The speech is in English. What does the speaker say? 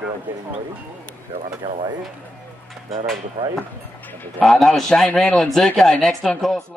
Underdog getting ready. Go under away. Down over the brave. Uh, that was Shane Randle and Zuko. Next on course.